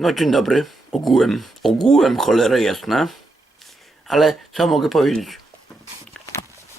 No dzień dobry. Ogółem. Ogółem cholera jasna. Ale co mogę powiedzieć?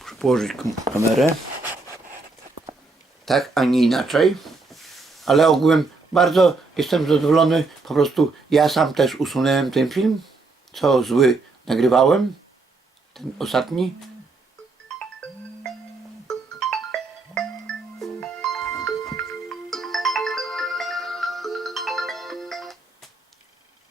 Muszę położyć kam- kamerę. Tak, a nie inaczej. Ale ogółem bardzo jestem zadowolony. Po prostu ja sam też usunąłem ten film. Co zły nagrywałem. Ten ostatni.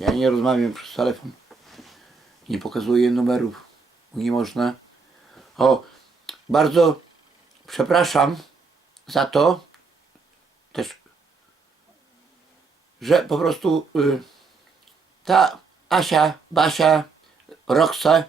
Ja nie rozmawiam przez telefon. Nie pokazuję numerów. Nie można. O, bardzo przepraszam za to też, że po prostu y, ta Asia, Basia, Roxa,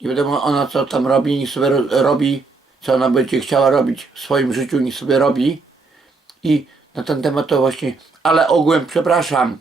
nie wiadomo ona co tam robi, niech sobie ro, robi, co ona będzie chciała robić w swoim życiu, niech sobie robi. I na ten temat to właśnie, ale ogółem przepraszam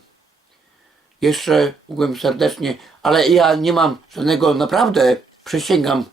jeszcze ogółem serdecznie, ale ja nie mam żadnego, naprawdę przysięgam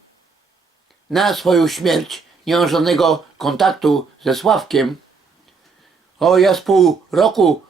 na swoją śmierć, nie mam żadnego kontaktu ze Sławkiem. O, ja z pół roku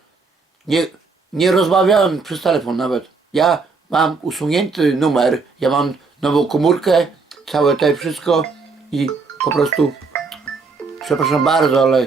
nie, nie rozmawiałem przez telefon nawet. Ja mam usunięty numer, ja mam nową komórkę, całe to wszystko i po prostu przepraszam bardzo, ale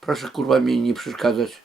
proszę kurwa mi nie przeszkadzać.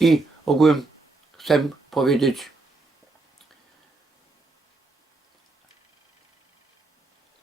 I ogółem chcę powiedzieć,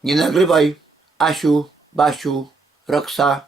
nie nagrywaj Asiu, Basiu, Roxa,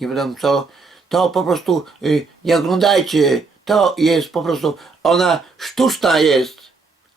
nie wiadomo co, to po prostu y, nie oglądajcie, to jest po prostu, ona sztuczna jest,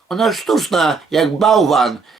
ona sztuczna jak bałwan,